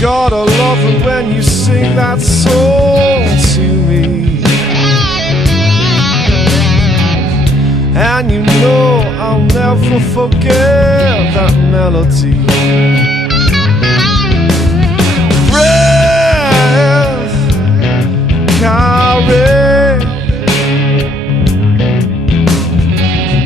gotta love it when you sing that song to me. And you know I'll never forget that melody. Breath carry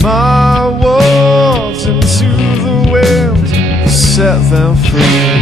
my words into the wind, set them free.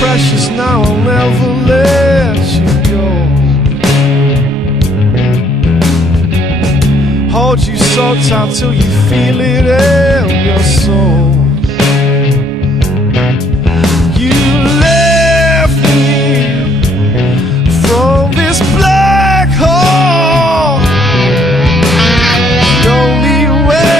Precious now, I'll never let you go. Hold you so tight till you feel it in your soul.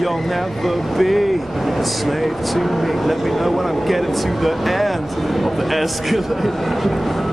You'll never be a slave to me. Let me know when I'm getting to the end of the escalator.